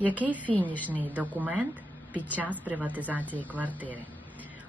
Який фінішний документ під час приватизації квартири?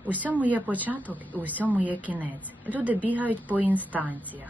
Усьому є початок і усьому є кінець. Люди бігають по інстанціях.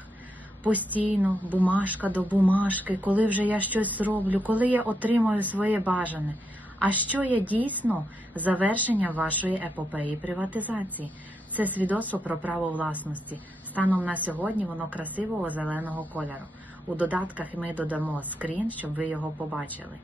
Постійно, бумажка до бумажки, коли вже я щось зроблю, коли я отримаю своє бажане. А що є дійсно завершення вашої епопеї приватизації? Це свідоцтво про право власності. Станом на сьогодні воно красивого зеленого кольору. У додатках ми додамо скрін, щоб ви його побачили.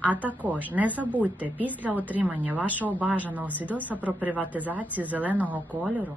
А також не забудьте після отримання вашого бажаного свідоцтва про приватизацію зеленого кольору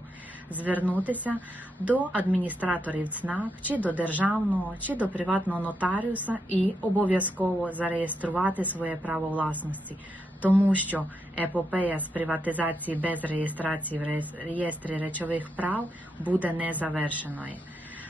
звернутися до адміністраторів ЦНАП, чи до державного, чи до приватного нотаріуса і обов'язково зареєструвати своє право власності, тому що епопея з приватизації без реєстрації в реєстрі речових прав буде незавершеною.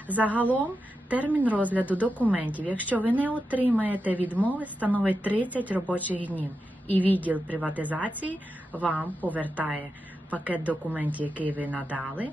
Загалом термін розгляду документів, якщо ви не отримаєте відмови, становить 30 робочих днів, і відділ приватизації вам повертає пакет документів, який ви надали,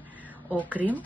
окрім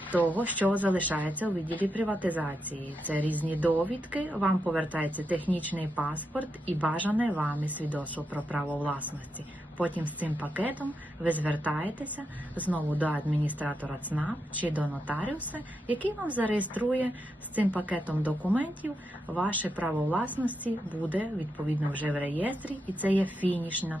того, що залишається у відділі приватизації. Це різні довідки, вам повертається технічний паспорт і бажане вами свідоцтво про право власності. Потім з цим пакетом ви звертаєтеся знову до адміністратора ЦНАП чи до нотаріуса, який вам зареєструє з цим пакетом документів. Ваше право власності буде відповідно вже в реєстрі, і це є фінішна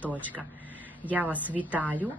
точка. Я вас вітаю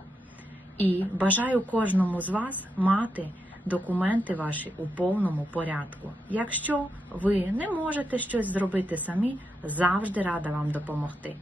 і бажаю кожному з вас мати документи ваші у повному порядку. Якщо ви не можете щось зробити самі, завжди рада вам допомогти.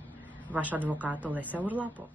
Ваш адвокат Олеся Урлапов.